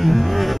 Mm-hmm.